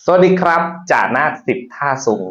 สวัสดีครับจ่านาสิบท่าสุง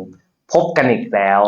พบกันอีกแล้ว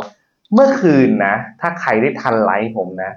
เมื่อคืนนะ ถ้าใครได้ทันไลฟ์ผมนะ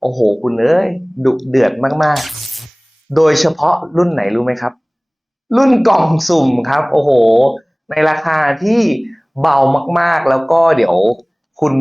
โอ้โห คุณเอ้ยดุเดือดมากๆ โดยเฉพาะรุ่นไหนรู้ไหมครับ รุ่นกล่องสุ่มครับ โอ้โห ในราคาที่เบามากๆ แล้วก็เดี๋ยวคุณ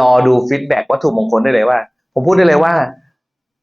รอดูฟีดแบ็กวัตถุมงคลได้เลยว่า ผมพูดได้เลยว่า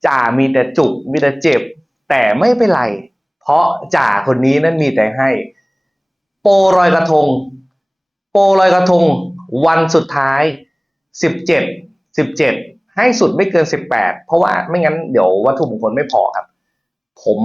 จ่ามีแต่จุกมีแต่เจ็บ แต่ไม่เป็นไร เพราะจ่าคนนี้นั้นมีแต่ให้ ปรลอยกระทง โปรลอยกระทง วันสุดท้ายสิบเจ็ดสิบเจ็ดให้สุดไม่เกินสิบแปดเพราะว่าไม่งั้นเดี๋ยววัตถุมงคลไม่พอครับ ผม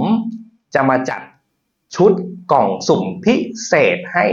จะมาจัดชุดกล่องสุ่มพิเศษให้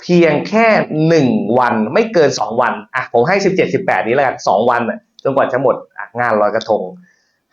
เพียงแค่หนึ่งวันไม่เกินสองวันอะผมให้สิบเจ็ดสิบแปดนี้แล้วกันสองวันจนกว่าจะหมดงานลอยกระทง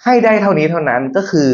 ให้ได้เท่านี้เท่านั้นก็คือ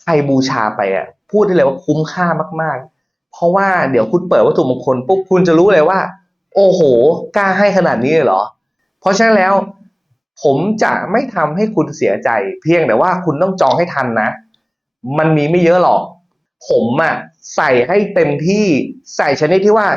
ใครบูชาไปอะพูดได้เลยว่าคุ้มค่ามากๆ เพราะว่าเดี๋ยวคุณเปิดวัตถุมงคลปุ๊บคุณจะรู้เลยว่า โอ้โหกล้าให้ขนาดนี้เลยเหรอ เพราะฉะนั้นแล้วผมจะไม่ทำให้คุณเสียใจ เพียงแต่ว่าคุณต้องจองให้ทันนะ มันมีไม่เยอะหรอก ผมอะใส่ให้เต็มที่ใส่ชนิดที่ว่า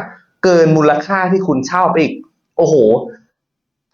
เกินมูลค่าที่คุณเช่าไปอีก โอ้โห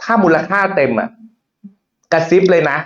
ถ้ามูลค่าเต็มอะกระซิบเลยนะ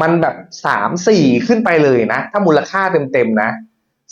มันแบบสามสี่ขึ้นไปเลยนะ ถ้ามูลค่าเต็มๆนะ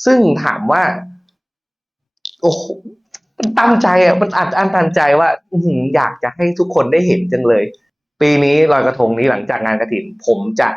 ซึ่งถามว่า โอ้โหมันตั้งใจอะมันอัดอั้นตันใจว่าอืออยากจะให้ทุกคนได้เห็นจังเลย ปีนี้ลอยกระทงนี้หลังจากงานกระถินผมจะ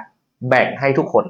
แบ่งให้ทุกคน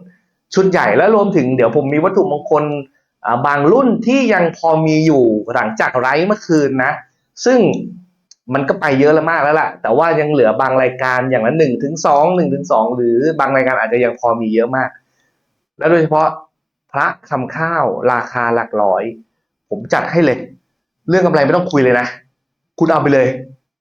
ชุดใหญ่และรวมถึงเดี๋ยวผมมีวัตถุมงคลบางรุ่นที่ยังพอมีอยู่หลังจากไลฟ์เมื่อคืนนะ ซึ่งมันก็ไปเยอะแล้วมากแล้วล่ะ แต่ว่ายังเหลือบางรายการอย่างละหนึ่งถึงสองหนึ่งถึงสองหรือบางรายการอาจจะยังพอมีเยอะมาก แล้วโดยเฉพาะพระคำข้าวราคาหลักร้อย ผมจัดให้เลย เรื่องกำไรไม่ต้องคุยเลยนะ คุณเอาไปเลย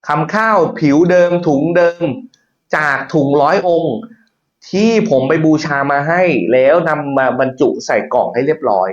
คำข้าวผิวเดิมถุงเดิม จากถุงร้อยองค์ ที่ผมไปบูชามาให้ แล้วนำมาบรรจุใส่กล่องให้เรียบร้อย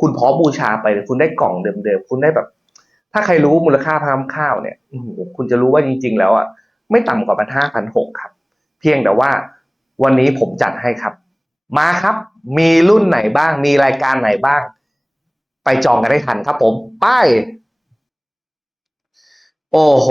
คุณพอบูชาไปคุณได้กล่องเดิมๆคุณได้แบบ ถ้าใครรู้มูลค่าพามข้าวเนี่ยคุณจะรู้ว่าจริง ๆ แล้วอะไม่ต่ำกว่าพันห้าพันหกครับ เพียงแต่ว่าวันนี้ผมจัดให้ครับ มาครับ มีรุ่นไหนบ้าง มีรายการไหนบ้าง ไปจองกันได้ทันครับผมไป้ายโอ้โห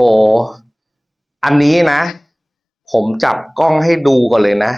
อันนี้นะ ผมจับกล้องให้ดูก่อนเลยนะ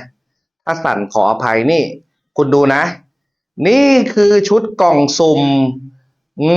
ถ้าสั่นขออภัยนี่ คุณดูนะ นี่คือชุดกล่องสุ่ม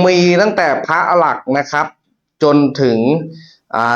มีตั้งแต่พระหลักนะครับ จนถึง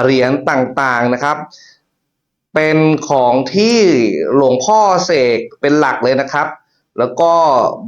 เหรียญต่างๆนะครับ เป็นของที่หลวงพ่อเสกเป็นหลักเลยนะครับ แล้วก็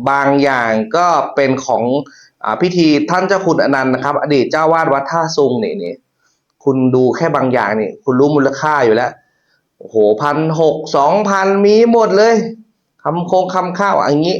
บางอย่างก็เป็นของอพิธีท่านเจ้าคุณอนันต์นะครับ อดีตเจ้าวาดวัดท่าซุงนี่นี่คุณดูแค่บางอย่างนี่ คุณรู้มูลค่าอยู่แล้วโอ้โหพันหกสองพันมีหมดเลยคำโคงคำข้าวอย่างนี้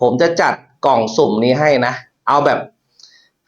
ผมจะจัดกล่องสุ่มนี้ให้นะ เอาแบบ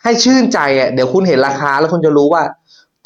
ให้ชื่นใจอะเดี๋ยวคุณเห็นราคาแล้วคุณจะรู้ว่า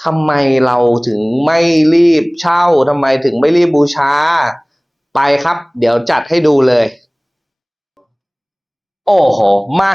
ทำไมเราถึงไม่รีบเช่าทำไมถึงไม่รีบบูชา ไปครับ เดี๋ยวจัดให้ดูเลย โอ้โห มา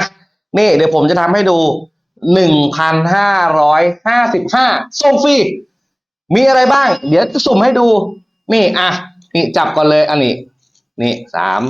นี่เดี๋ยวผมจะทำให้ดูหนึ่งพันห้าร้อยห้าสิบห้าส่งฟรี มีอะไรบ้าง เดี๋ยวจะสุ่มให้ดู นี่ อะ นี่จับก่อนเลย อันนี้ นี่สาม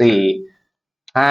สี่ห้า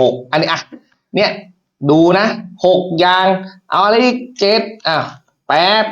หกอันนี้อะ เนี่ยดูนะหกอยาง เอาอะไรอีกเจ็ดอะแปด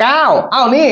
เก้าเอ้านี่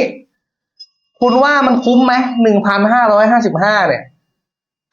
คุณว่ามันคุ้มไหมหนึ่งพันห้าร้อยห้าสิบห้าเนี่ย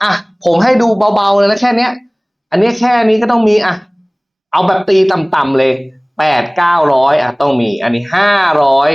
อะ ผมให้ดูเบาๆเลยนะแค่เนี้ย อันนี้แค่นี้ก็ต้องมีอะเอาแบบตีต่ำๆเลยแปดเก้าร้อยอะต้องมี อันนี้ห้าร้อย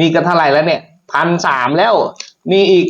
นี่ก็เท่าไหร่แล้วเนี่ยพันสามแล้ว นี่อีก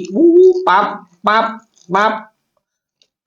ปั๊บปั๊บปั๊บ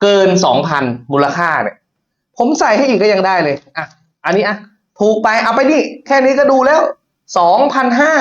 เกินสองพันมูลค่าเนี่ย ผมใส่ให้อีกก็ยังได้เลยอะอันนี้อะถูกไปเอาไปนี่แค่นี้ก็ดูแล้วสองพันห้า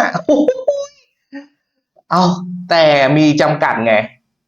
เอาแต่มีจำกัดไง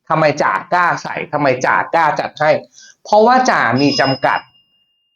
ทำไมจ่ากล้าใส่ทำไมจ่ากล้าจัดให้ เพราะว่าจ่ามีจำกัด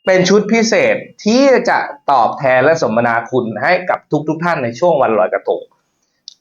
เป็นชุดพิเศษที่จะตอบแทนและสมนาคุณให้กับทุกๆทท่านในช่วงวันลอยกระทง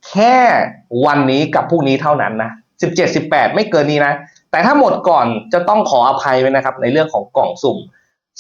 แค่วันนี้กับพรุ่งนี้เท่านั้นนะสิบเจ็ดสิบแปดไม่เกินนี้นะ แต่ถ้าหมดก่อนจะต้องขออภัยไว้นะครับ ในเรื่องของกล่องสุ่ม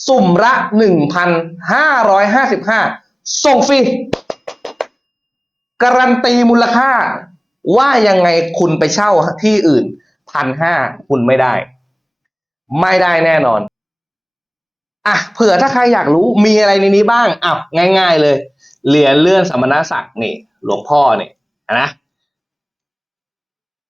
สุ่มละหนึ่งพันห้าร้อยห้าสิบห้าส่งฟรีการันตีมูลค่า ว่ายังไงคุณไปเช่าที่อื่นพันห้าคุณไม่ได้ ไม่ได้แน่นอน อะเผื่อถ้าใครอยากรู้มีอะไรในนี้บ้างอะง่าย ๆ เลย เหรียญเลื่อนสมณศักดิ์นี่ หลวงพ่อเนี่ยนะ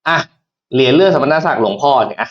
อะเหรียญเลื่อนสมณศักดิ์หลวงพ่อเนี่ยอะ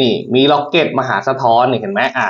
นี่มีล็อกเก็ตมหาสะท้อนนี่เห็นไหมอะ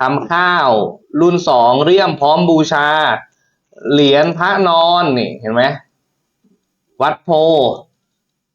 ทำข้าว รุ่นสองเรียมพร้อมบูชา เหรียญพระนอนนี่เห็นไหมวัดโพ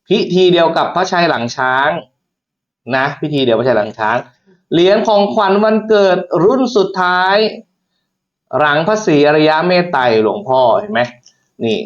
พิธีเดียวกับพระชัยหลังช้าง นะพิธีเดี๋ยวพระชัยหลังช้าง เหรียญของขวัญวันเกิดรุ่นสุดท้าย หลังพระศรีอริยะเมตไตรหลวงพ่อเห็นไหมนี่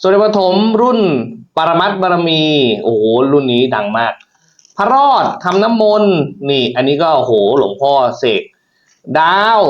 สมเด็จปฐมรุ่นปรมัตบารมี โอ้โหรุ่นนี้ดังมาก พระรอดทำน้ำมนต์นี่ อันนี้ก็โอ้โหหลวงพ่อเสกดาว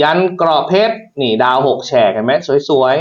ยันกราะเพชรนี่ ดาวหกแฉกเห็นไหมสวย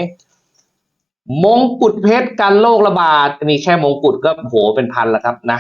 ๆมงกุฎเพชรกันโรคระบาดอันนี้แค่มงกุฎก็โอ้โหเป็นพันแล้วครับนะ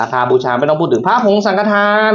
ราคาบูชาไม่ต้องพูดถึงพระผงสังฆทาน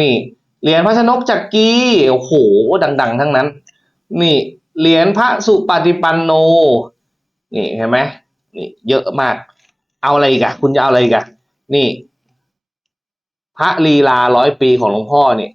นี่เหรียญพระชนกจักรีโอ้โหดัง ๆ ทั้งนั้น นี่เหรียญพระสุปฏิปันโน นี่เห็นไหมนี่เยอะมาก เอาอะไรกอะคุณจะเอาอะไรกอะนี่ พระลีลาร้อยปีของหลวงพ่อนี่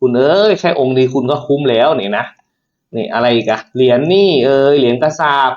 คุณเอ้ยแค่องค์นี้คุณก็คุ้มแล้วนี่นะนี่อะไรอีกอะเหรียญนี่เอ้ยเหรียญกระสาบ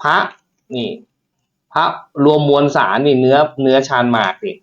พระนี่ ระรวมมวลสารนี่เนื้อเนื้อชานหมากนี่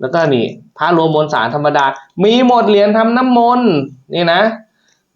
แล้วก็นี่พระรวมมวลสารธรรมดา มีหมดเหรียญทำน้ำมนต์นี่นะ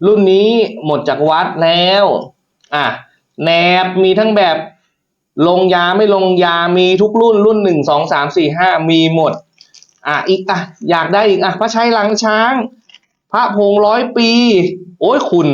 รุ่นนี้หมดจากวัดแล้วอะแหนบมีทั้งแบบลงยาไม่ลงยามีทุกรุ่นรุ่นหนึ่งสองสามสี่ห้ามีหมด อะอีกอะอยากได้อีกอะพระชัยหลังช้าง พระพงร้อยปี โอ้ยคุณ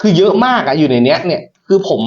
คือเยอะมากอะอยู่ในเนี้ยเนี่ยคือผม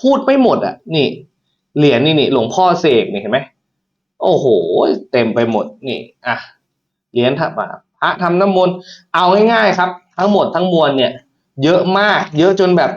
พูดไม่หมดอะนี่ เหรียญนี่นี่หลวงพ่อเสกนี่เห็นไหมโอ้โห เต็มไปหมดนี่อะเหรียญทับพระทำน้ำมนต์เอาง่ายๆครับ ทั้งหมดทั้งมวลเนี่ย เยอะมาก เยอะจนแบบ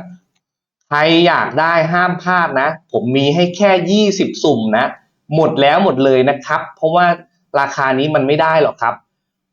ใครอยากได้ห้ามพลาดนะ ผมมีให้แค่ยี่สิบสุ่มนะ หมดแล้วหมดเลยนะครับ เพราะว่าราคานี้มันไม่ได้หรอกครับ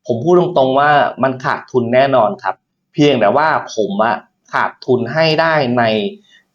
ผมพูดตรงๆว่ามันขาดทุนแน่นอนครับ เพียงแต่ว่าผมอะขาดทุนให้ได้ใน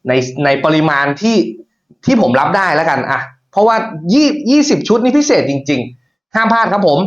ในในปริมาณที่ ที่ผมรับได้แล้วกันอะเพราะว่ายี่ยี่สิบชุดนี่พิเศษจริง ๆ ห้ามพลาดครับผม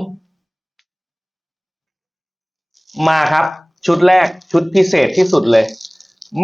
มาครับ ชุดแรกชุดพิเศษที่สุดเลย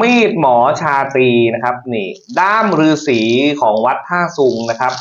มีดหมอชาตรีนะครับ นี่ ด้ามฤาษีของวัดท่าซุงนะครับ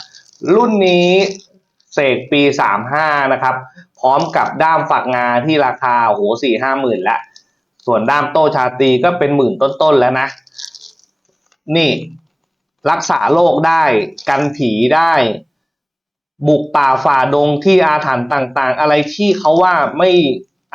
รุ่นนี้เสกปีสามห้านะครับ พร้อมกับด้ามฝักงาที่ราคาโหสี่ห้าหมื่นละ ส่วนด้ามโต้ชาตีก็เป็นหมื่นต้นๆแล้วนะ นี่ รักษาโรคได้กันผีได้ บุกป่าฝ่าดงที่อาถรรพ์ต่างๆ อะไรที่เขาว่าไม่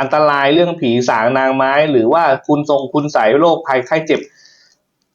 อันตรายเรื่องผีสางนางไม้ หรือว่าคุณทรงคุณใสยโรคภัยไข้เจ็บ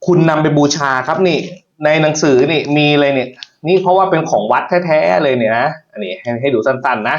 คุณนำไปบูชาครับนี่ ในหนังสือนี่มีเลยเนี่ย นี่เพราะว่าเป็นของวัดแท้ๆเลยเนี่ยนะอันนี้ให้ดูสั้นๆนะ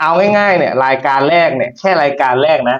เอาง่ายๆเนี่ยรายการแรกเนี่ยแค่รายการแรกนะ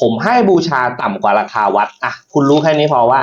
ผมให้บูชาต่ำกว่าราคาวัดอะคุณรู้แค่นี้พอว่า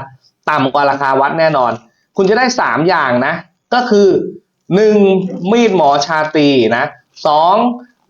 ต่ำกว่าราคาวัดแน่นอน คุณจะได้สามอย่างนะ ก็คือหนึ่งมีดหมอชาตรีนะสอง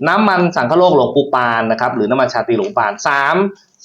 น้ำมันสังฆโลกหลวงปู่ปานนะครับ หรือน้ำมันชาตรีหลวงปู่ปานสาม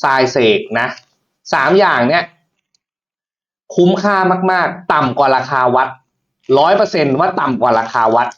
ทรายเสกนะสามอย่างเนี้ยคุ้มค่ามาก ๆ ต่ำกว่าราคาวัดร้อยเปอร์เซ็นว่าต่ำกว่าราคาวัด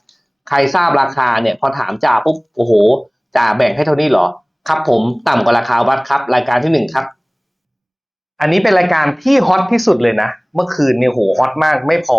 ใครทราบราคาเนี่ยพอถามจ่าปุ๊บโอ้โหจ่าแบ่งให้เท่านี้เหรอครับผมต่ำกว่าราคาวัดครับ รายการที่หนึ่งครับ อันนี้เป็นรายการที่ฮอตที่สุดเลยนะ เมื่อคืนเนี่ยโหฮอตมากไม่พอ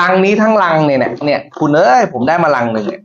ลังนี้ทั้งลังเนี่ยเนี่ยคุณเอ้ยผมได้มาลังหนึ่งเนี่ย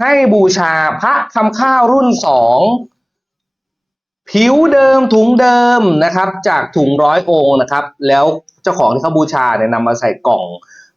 ให้บูชาพระคำข้าวรุ่นสองผิวเดิมถุงเดิมนะครับ จากถุงร้อยองค์นะครับ แล้วเจ้าของที่เขาบูชาเนี่ยนำมาใส่กล่อง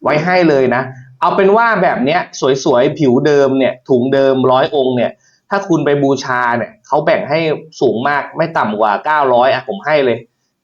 ไว้ให้เลยนะ เอาเป็นว่าแบบเนี้ยสวยๆ ผิวเดิมเนี่ยถุงเดิมร้อยองค์เนี่ยถ้าคุณไปบูชาเนี่ยเขาแบ่งให้สูงมากไม่ต่ำกว่าเก้าร้อยอะผมให้เลย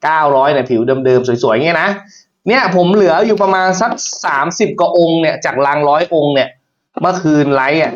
เก้าร้อยเนี่ยผิวเดิมๆสวยๆเงี้ยนะเนี่ยผมเหลืออยู่ประมาณสักสามสิบกว่าองค์เนี่ยจากลังร้อยองค์เนี่ยเมื่อคืนไลฟ์อะ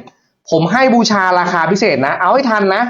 ผมให้บูชาราคาพิเศษนะ เอาให้ทันนะ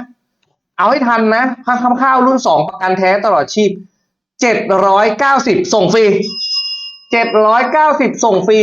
เอาให้ทันนะพักคำข้าวรุ่นสองประกันแท้ตลอดชีพเจ็ดร้อยเก้าสิบส่งฟรีเจ็ดร้อยเก้าสิบส่งฟรี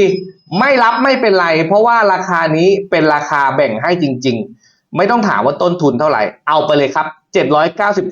ไม่รับไม่เป็นไร เพราะว่าราคานี้เป็นราคาแบ่งให้จริง ๆ ไม่ต้องถามว่าต้นทุนเท่าไหร่ เอาไปเลยครับเจ็ดร้อยเก้าสิบ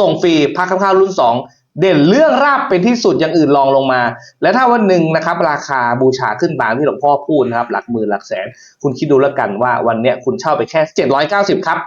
ส่งฟรีพักคำข้าวรุ่นสอง เด่นเรื่องราบเป็นที่สุดอย่างอื่นลองลงมา และถ้าวันหนึ่งนะครับ ราคาบูชาขึ้นตามที่หลวงพ่อพูดนะครับ หลักหมื่นหลักแสน คุณคิดดูแล้วกันว่าวันเนี้ยคุณเช่าไปแค่เจ็ดร้อยเก้าสิบครับ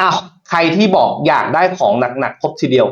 อ้าวใครที่บอกอยากได้ของหนักๆครบทีเดียว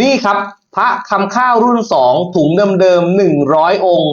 นี่ครับ พระคำข้าวรุ่นสองถุงเดิมๆหนึ่งร้อยองค์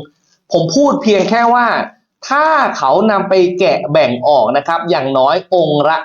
ผมพูดเพียงแค่ว่า ถ้าเขานำไปแกะแบ่งออกนะครับ อย่างน้อยองค์ละ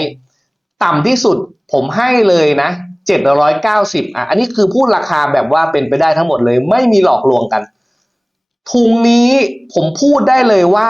900ต่ำที่สุดผมให้เลยนะ 790อะอันนี้คือพูดราคาแบบว่าเป็นไปได้ทั้งหมดเลย ไม่มีหลอกลวงกันทุงนี้ผมพูดได้เลยว่า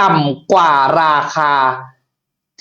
ต่ำกว่าราคา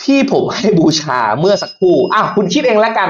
ที่ผมให้บูชาเมื่อสักครู่อ้าวคุณคิดเองแล้วกัน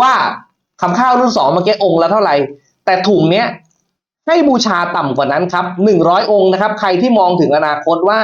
ว่าคำข้าวรุ่นสองเมื่อกี้องค์ละเท่าไหร่ แต่ถุงเนี้ยให้บูชาต่ำกว่านั้นครับหนึ่งร้อยองค์นะครับ ใครที่มองถึงอนาคตว่า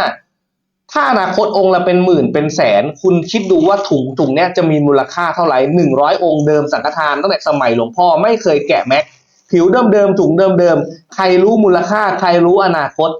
ถ้าอนาคตองค์ละเป็นหมื่นเป็นแสน คุณคิดดูว่าถุงถุงเนี้ยจะมีมูลค่าเท่าไหร่หนึ่งร้อยองค์เดิมสังฆทานตั้งแต่สมัยหลวงพ่อไม่เคยแกะแม็กผิวเดิมๆถุงเดิมๆใครรู้มูลค่าใครรู้อนาคต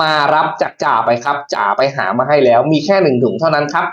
มารับจากจ่าไปครับจ่าไปหามาให้แล้ว มีแค่หนึ่งถุงเท่านั้นครับ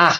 อะ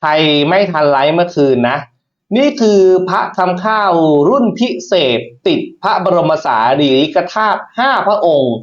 ใครไม่ทันไลฟ์เมื่อคืนนะ นี่คือพระคำข้าวรุ่นพิเศษติดพระบรมสารีริกธาตุห้าพระองค์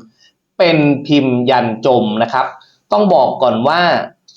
เป็นพิมพ์ยันจมนะครับ ต้องบอกก่อนว่า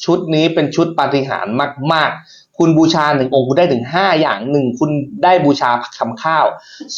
ชุดนี้เป็นชุดปาฏิหาริย์มาก ๆ คุณบูชาหนึ่งองค์คุณได้ถึงห้าอย่างหนึ่งคุณได้บูชาคำข้าว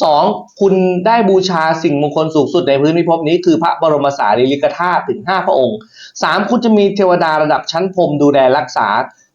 สองคุณได้บูชาสิ่งมงคลสูงสุดในพื้นพิภพนี้คือพระบรมสารีริกธาตุถึงห้าพระองค์สามคุณจะมีเทวดาระดับชั้นพรมดูแลรักษา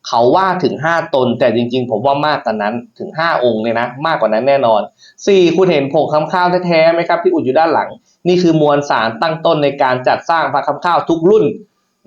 เขาว่าถึงห้าตน แต่จริง ๆ ผมว่ามากกว่านั้นถึงห้าองค์เนี่ยนะมากกว่านั้นแน่นอนสี่คุณเห็นผงคำข้าวแท้ๆไหมครับที่อุดอยู่ด้านหลัง นี่คือมวลสารตั้งต้นในการจัดสร้างพระคำข้าวทุกรุ่น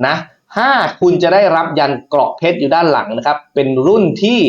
นะห้าคุณจะได้รับยันเกราะเพชรอยู่ด้านหลังนะครับ เป็นรุ่นที่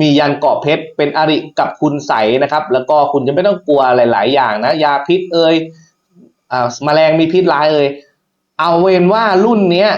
มียันเกราะเพชรเป็นอริกับคุณใสนะครับ แล้วก็คุณจะไม่ต้องกลัวหลาย ๆ อย่างนะ ยาพิษเอ่ยอ่าแมลงมีพิษร้ายเอ่ยเอาเว้นว่ารุ่นเนี้ย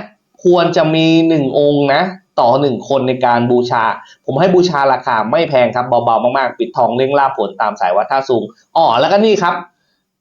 ควรจะมีหนึ่งองค์นะต่อหนึ่งคนในการบูชา ผมให้บูชาราคาไม่แพงครับเบาๆมากๆ ปิดทองเล่งลาผลตามสายวัดท่าสูงอ๋อแล้วก็นี่ครับ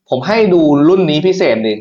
ผมให้ดูรุ่นนี้พิเศษหนึ่ง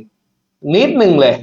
นิดหนึ่งเลย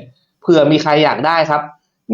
เผื่อมีใครอยากได้ครับ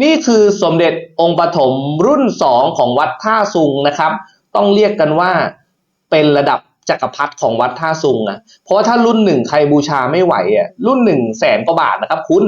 นี่คือสมเด็จองค์ปฐมรุ่นสองของวัดท่าซุงนะครับ ต้องเรียกกันว่าเป็นระดับจักรพรรดิของวัดท่าซุงนะเพราะว่าถ้ารุ่นหนึ่งใครบูชาไม่ไหวอะรุ่นหนึ่งแสนกว่าบาทนะครับคุณ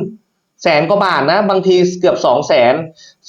แสนกว่าบาทนะ บางทีเกือบสองแสน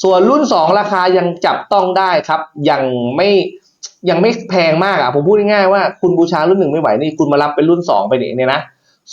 ส่วนรุ่นสองราคายังจับต้องได้ครับ ยังไม่ยังไม่แพงมากอะผมพูดง่ายๆว่าคุณบูชารุ่นหนึ่งไม่ไหวนี่คุณมารับเป็นรุ่นสองไปเนี่ยนะ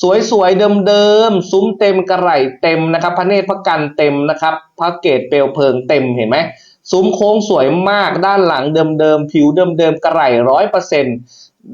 สวยๆ เดิมๆ ซุ้มเต็มกระไหลเต็มนะครับ พระเนตรพระกันเต็มนะครับ พระเกศเปลวเพลิงเต็มเห็นไหมซุ้มโค้งสวยมากด้านหลังเดิมๆ ผิวเดิมๆ กระไหลร้อยเปอร์เซ็น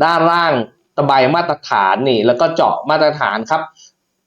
ด้านล่างตะไบมาตรฐานนี่ แล้วก็เจาะมาตรฐานครับ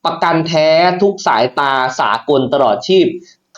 ประกันแท้ทุกสายตาสากลตลอดชีพ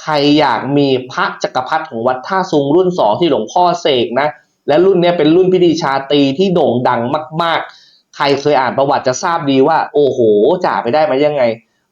ใครอยากมีพระจักรพรรดิของวัดท่าซุงรุ่นสองที่หลวงพ่อเสกนะ และรุ่นนี้เป็นรุ่นพิธีชาตรีที่โด่งดังมาก ๆ รเคยอ่านประวัติจะทราบดีว่า โอ้โหจ่าไปได้มายังไง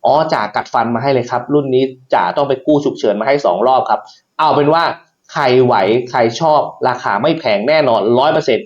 อ๋อจ่ากัดฟันมาให้เลยครับ รุ่นนี้จ่าต้องไปกู้ฉุกเฉินมาให้สองรอบครับ เอาเป็นว่าใครไหวใครชอบราคาไม่แพงแน่นอนร้อยเปอร์เซ็น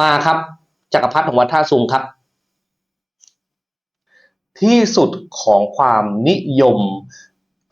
มาครับ จักรพรรดิของวัดท่าซุงครับ ที่สุดของความนิยม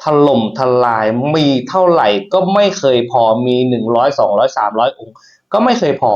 ถล่มทลายมีเท่าไหร่ก็ไม่เคยพอมีหนึ่งร้อยสองร้อยสามร้อยองค์ ก็ไม่เคยพอ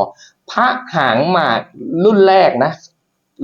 พระหางหมากรุ่นแรกนะ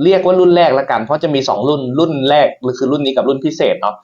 เรียกว่ารุ่นแรกละกัน เพราะจะมีสองรุ่นรุ่นแรกคือรุ่นนี้กับรุ่นพิเศษเนาะ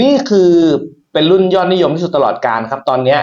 นี่คือเป็นรุ่นยอดนิยมที่สุดตลอดการครับ ตอนเนี้ย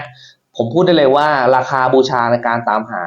ผมพูดได้เลยว่าราคาบูชาในการตามหา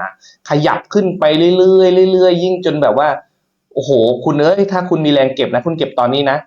ขยับขึ้นไปเรื่อยๆเรื่อยๆยิ่งจนแบบว่า โอ้โห คุณเอ้ยถ้าคุณมีแรงเก็บนะ คุณเก็บตอนนี้นะ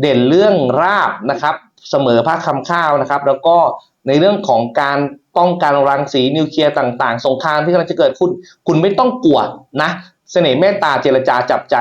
เด่นเรื่องราบนะครับ เสมอภาคคำข้าวนะครับ แล้วก็ในเรื่องของการ ป้องกันรังสีนิวเคลียร์ต่างๆ สงครามที่กำลังจะเกิดขึ้น คุณไม่ต้องกลัวนะเสน่ห์เมตตาเจรจาจับใจ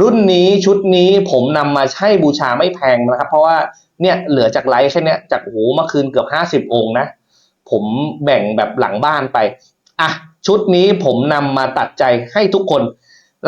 รุ่นนี้ชุดนี้ผมนำมาให้บูชาไม่แพงนะครับ เพราะว่าเนี่ยเหลือจากไลฟ์แค่เนี้ยจากโอ้โหเมื่อคืนเกือบห้าสิบ50 องค์นะ ผมแบ่งแบบหลังบ้านไปอะชุดนี้ผมนำมาตัดใจให้ทุกคน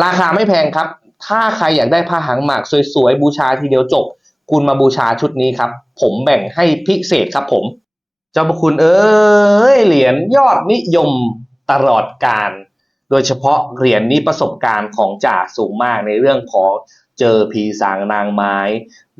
ราคาไม่แพงครับ ถ้าใครอยากได้ผ้าหางหมากสวยๆบูชาทีเดียวจบ คุณมาบูชาชุดนี้ครับ ผมแบ่งให้พิเศษครับผม เจ้าพระคุณเอ้ยเหรียญยอดนิยมตลอดการ โดยเฉพาะเหรียญนี้ประสบการณ์ของจ่าสูงมากในเรื่องของเจอผีสางนางไม้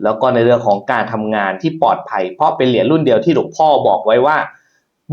แล้วก็ในเรื่องของการทำงานที่ปลอดภัย เพราะเป็นเหรียญรุ่นเดียวที่หลวงพ่อบอกไว้ว่า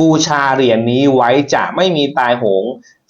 บูชาเหรียญนี้ไว้จะไม่มีตายโหง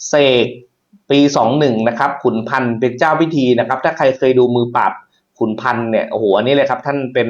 เสกปี 21 นะครับขุนพันธ์เป็นเจ้าพิธีนะครับ ถ้าใครเคยดูมือปราบ ขุนพันธ์เนี่ยโอ้โหอันนี้เลยครับ ท่านเป็น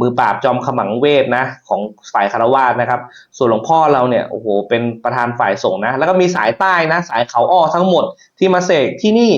มือปราบจอมขมังเวทนะ ของฝ่ายคารวาสนะครับ ส่วนหลวงพ่อเราเนี่ยโอ้โหเป็นประธานฝ่ายสงฆ์นะ แล้วก็มีสายใต้นะ สายเขาอ้อทั้งหมดที่มาเสกที่นี่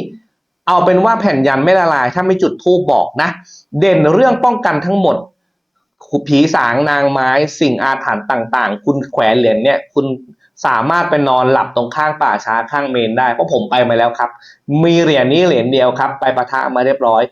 เอาเป็นว่าแผ่นยันไม่ละลาย ถ้าไม่จุดธูปบอกนะ เด่นเรื่องป้องกันทั้งหมดผีสางนางไม้สิ่งอาถรรพ์ต่าง ๆ คุณแขวนเหรียญเนี่ยคุณสามารถไปนอนหลับตรงข้างป่าช้าข้างเมนได้เพราะผมไปมาแล้วครับ มีเหรียญนี้เหรียญเดียวครับ ไปประทะมาเรียบร้อย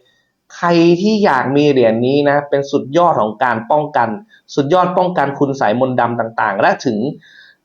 ใครที่อยากมีเหรียญนี้นะเป็นสุดยอดของการป้องกัน สุดยอดป้องกันคุณสายมนต์ดำต่างๆ และถึง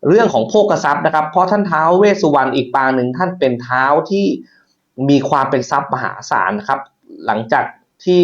เรื่องของโภคทรัพย์นะครับ เพราะท่านเท้าวเวสสุวรรณอีกปางหนึ่งท่านเป็นเท้าที่มีความเป็นทรัพย์มหาศาลนะครับ หลังจากที่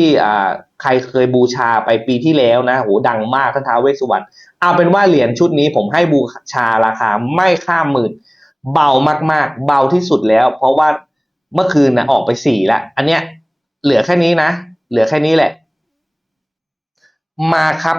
ใครเคยบูชาไปปีที่แล้วนะโหดังมากท่านท้าวเวสสุวรรณเอาเป็นว่าเหรียญชุดนี้ผมให้บูชาราคาไม่ข้ามหมื่นเบามากๆ เบาที่สุดแล้ว เพราะว่าเมื่อคืนนะออกไปสี่แล้วอันเนี้ย เหลือแค่นี้นะ เหลือแค่นี้แหละ มาครับ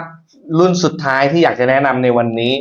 รุ่นสุดท้ายที่อยากจะแนะนำในวันนี้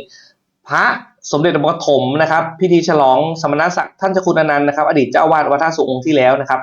พระสมเด็จพระปฐมนะครับ พิธีฉลองสมณศักดิ์ท่านเจ้าคุณอนันต์นะครับ อดีตเจ้าอาวาสวัดท่าสุงองค์ที่แล้วนะครับ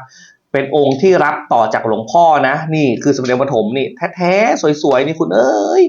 เป็นองค์ที่รับต่อจากหลวงพ่อนะ นี่คือสมเด็จพระปฐมนี่แท้ๆสวยๆนี่คุณเอ้ย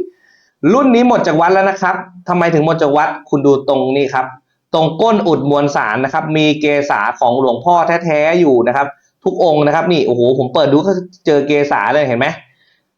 รุ่นนี้หมดจากวัดแล้วนะครับทำไมถึงหมดจากวัดคุณดูตรงนี้ครับ ตรงก้นอุดมวลสารนะครับ มีเกษาของหลวงพ่อแท้ๆอยู่นะครับ ทุกองค์นะครับนี่โอ้โหผมเปิดดูก็เจอเกษาเลยเห็นไหม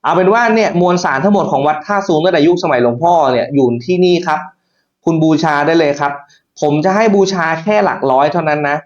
เอาเป็นว่าเนี่ยมวลสารทั้งหมดของวัดท่าซูงตั้งแต่ยุคสมัยหลวงพ่อเนี่ยอยู่ที่นี่ครับ คุณบูชาได้เลยครับ ผมจะให้บูชาแค่หลักร้อยเท่านั้นนะ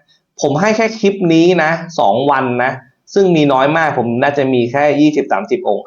ผมให้แค่คลิปนี้นะสองวันนะ ซึ่งมีน้อยมากผมน่าจะมีแค่ยี่สิบสามสิบองค์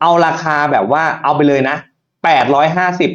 เอาราคาแบบว่าเอาไปเลยนะแปดร้อยห้าสิบ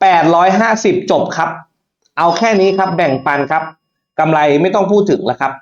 แปดร้อยห้าสิบจบครับ เอาแค่นี้ครับแบ่งปันครับกำไรไม่ต้องพูดถึงแล้วครับ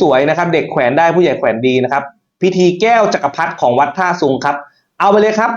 สวยๆนะครับ เด็กแขวนได้ผู้ใหญ่แขวนดีนะครับ พิธีแก้วจักรพรรดิของวัดท่าซุงครับ เอาไปเลยครับ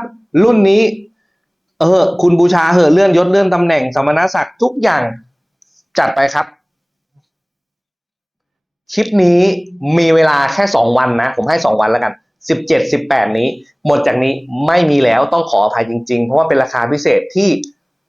รุ่นนี้เออคุณบูชาเหอเลื่อนยศเลื่อนตำแหน่งสมณศักดิ์ทุกอย่างจัดไปครับ คลิปนี้มีเวลาแค่สองวันนะ ผมให้สองวันแล้วกันสิบเจ็ดสิบแปดนี้ หมดจากนี้ไม่มีแล้วต้องขออภัยจริงๆ เพราะว่าเป็นราคาพิเศษที่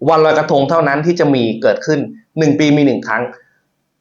วันลอยกระทงเท่านั้นที่จะมีเกิดขึ้นหนึ่งปีมีหนึ่งครั้ง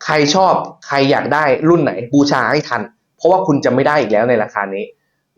ใครชอบใครอยากได้รุ่นไหนบูชาให้ทัน เพราะว่าคุณจะไม่ได้อีกแล้วในราคานี้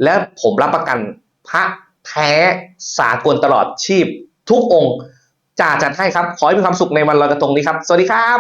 และผมรับประกันพระแท้สากลตลอดชีพทุกองค์จ่าจัดให้ครับ ขอให้มีความสุขในวันลอยกระทงนี้ครับ สวัสดีครับ